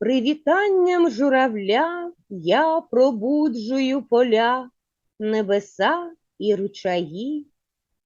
Привітанням журавля я пробуджую поля, небеса і ручаї,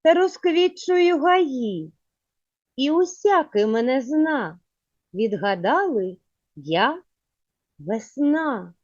та розквітчую гаї. І усякий мене зна, відгадали я весна.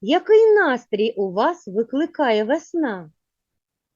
Який настрій у вас викликає весна?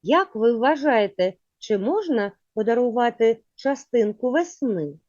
Як ви вважаєте, чи можна подарувати частинку весни?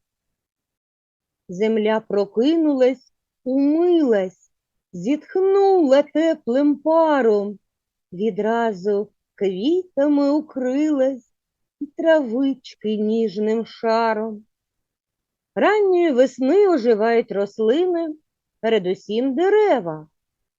Земля прокинулась, умилась, зітхнула теплим паром, відразу квітами укрилась і травички ніжним шаром. Ранньої весни оживають рослини, передусім дерева.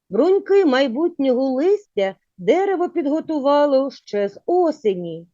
Бруньки майбутнього листя дерево підготувало ще з осені.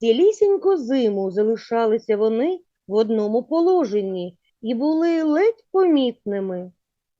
Цілісіньку зиму залишалися вони в одному положенні і були ледь помітними.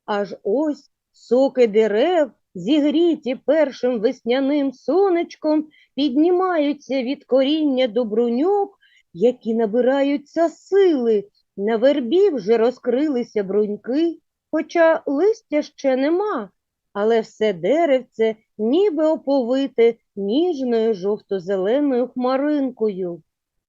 Аж ось соки дерев, зігріті першим весняним сонечком, піднімаються від коріння до бруньок, які набираються сили. На вербі вже розкрилися бруньки, хоча листя ще нема, але все деревце ніби оповите ніжною жовто-зеленою хмаринкою.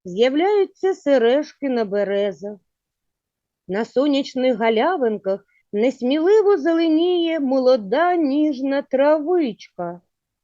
З'являються сережки на березах. На сонячних галявинках несміливо зеленіє молода ніжна травичка.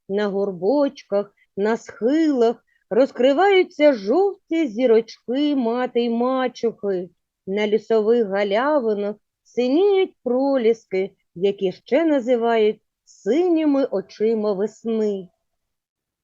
На горбочках, на схилах розкриваються жовті зірочки мати й мачухи. На лісових галявинах синіють проліски, які ще називають синіми очима весни.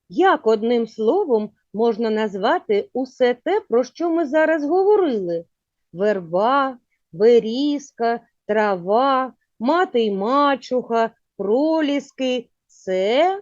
Як одним словом можна назвати усе те, про що ми зараз говорили? Верба, берізка, трава, мати й мачуха, проліски це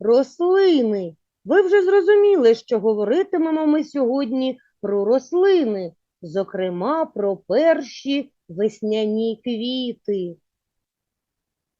рослини. Ви вже зрозуміли, що говоритимемо ми сьогодні про рослини, зокрема про перші весняні квіти.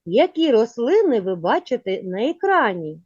Які рослини ви бачите на екрані?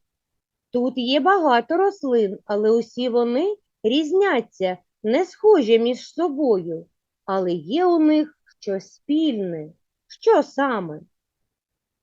Тут є багато рослин, але усі вони різняться, не схожі між собою, але є у них щось спільне. Що саме?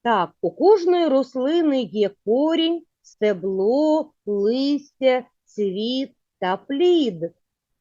Так, у кожної рослини є корінь, стебло, листя, цвіт та плід.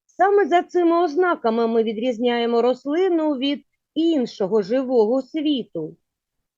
Саме за цими ознаками ми відрізняємо рослину від іншого живого світу.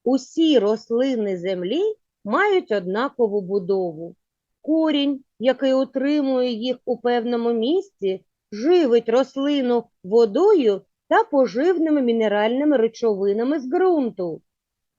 Усі рослини землі мають однакову будову. Корінь, який утримує їх у певному місці, живить рослину водою та поживними мінеральними речовинами з ґрунту.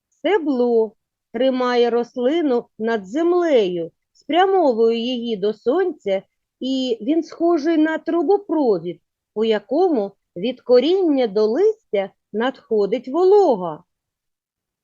Стебло тримає рослину над землею, спрямовує її до сонця, і він схожий на трубопровід, у якому від коріння до листя надходить волога.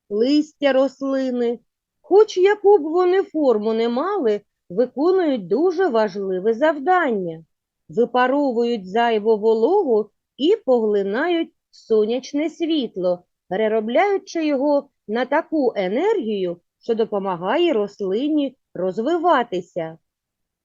Листя рослини, хоч яку б вони форму не мали, виконують дуже важливе завдання, випаровують зайву вологу і поглинають сонячне світло, переробляючи його на таку енергію, що допомагає рослині розвиватися.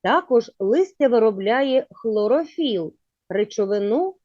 Також листя виробляє хлорофіл, речовину,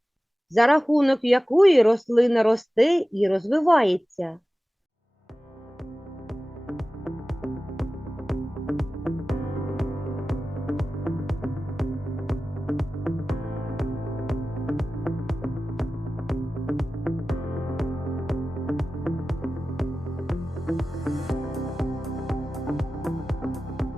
за рахунок якої рослина росте і розвивається.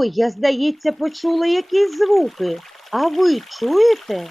Ой, я, здається, почула якісь звуки. А ви чуєте?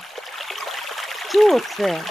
Що це?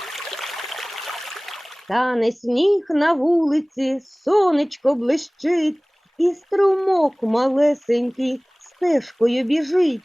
Тане сніг на вулиці, сонечко блищить, і струмок малесенький стежкою біжить.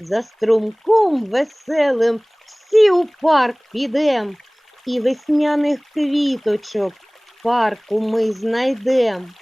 За струмком веселим всі у парк підем, і весняних квіточок в парку ми знайдем.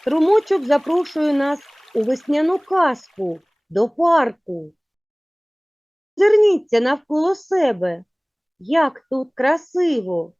Струмочок запрошує нас у весняну казку до парку. Озирніться навколо себе. Як тут красиво.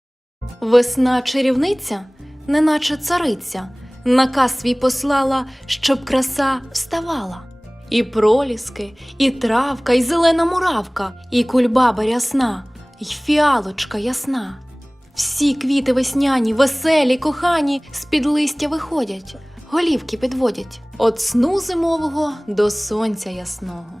Весна чарівниця, неначе цариця, наказ свій послала, щоб краса вставала. І проліски, і травка, і зелена муравка, і кульбаба рясна, і фіалочка ясна. Всі квіти весняні, веселі, кохані, з-під листя виходять, голівки підводять От сну зимового до сонця ясного.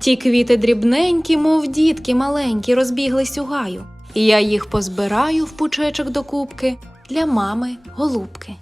Ті квіти дрібненькі, мов дітки маленькі, розбіглись у гаю. І я їх позбираю в пучечок до кубки для мами голубки.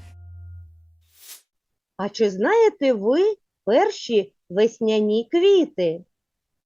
А чи знаєте ви перші весняні квіти?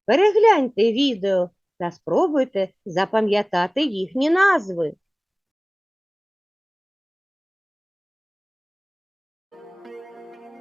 Перегляньте відео та спробуйте запам'ятати їхні назви.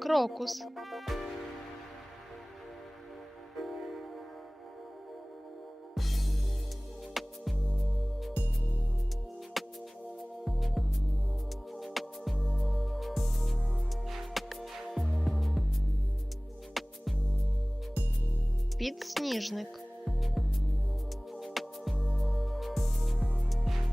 Крокус.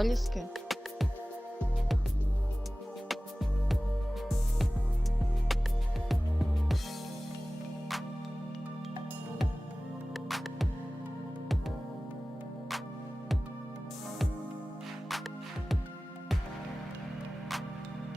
Проліски.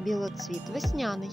Білоцвіт весняний.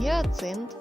Гіацинт.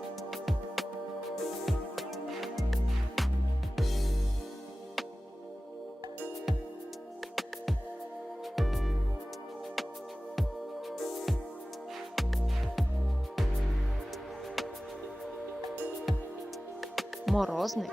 Морозник.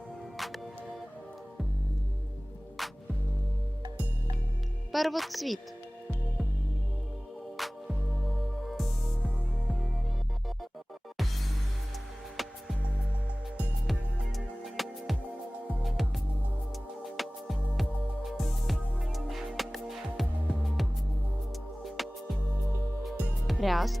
Ряст.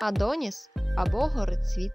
Адоніс або горицвіт.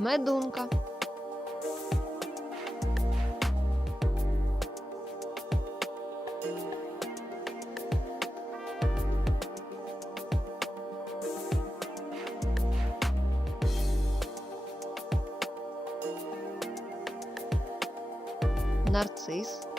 Медунка. Нарцис.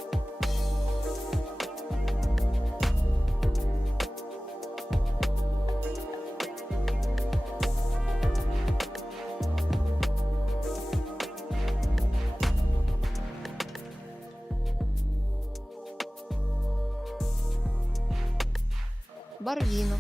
Барвінок.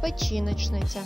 Печіночниця.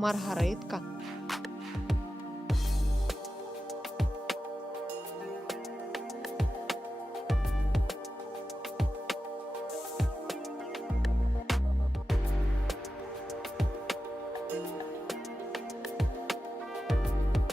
маргаритка.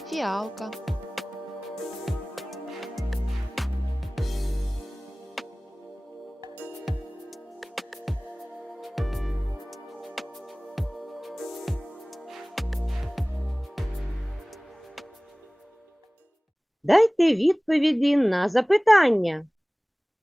Фіалка. Дайте відповіді на запитання.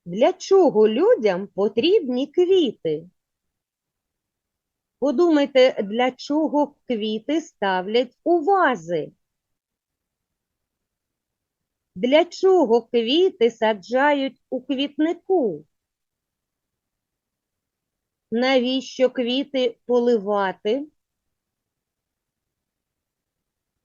Для чого людям потрібні квіти? Подумайте, для чого квіти ставлять у вази? Для чого квіти саджають у квітнику? Навіщо квіти поливати?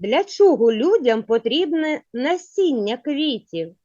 Для чого людям потрібне насіння квітів?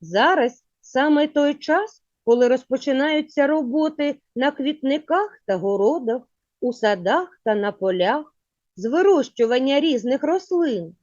Зараз саме той час, коли розпочинаються роботи на квітниках та городах, у садах та на полях з вирощування різних рослин.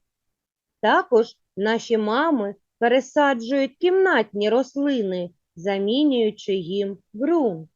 Також наші мами пересаджують кімнатні рослини, замінюючи їм ґрунт.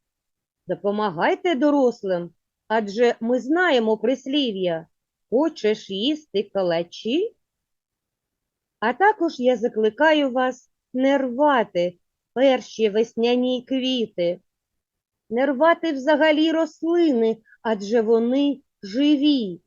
Допомагайте дорослим, адже ми знаємо прислів'я «Хочеш їсти калачі?» А також я закликаю вас не рвати перші весняні квіти, не рвати взагалі рослини, адже вони живі.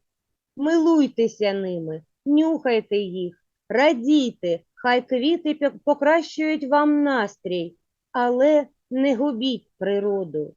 Милуйтеся ними, нюхайте їх, радійте, хай квіти покращують вам настрій, але не губіть природу,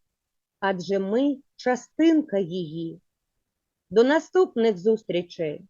адже ми частинка її. До наступних зустрічей!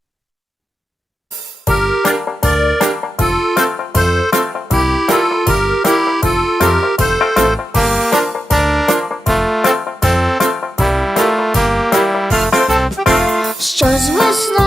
Що з весна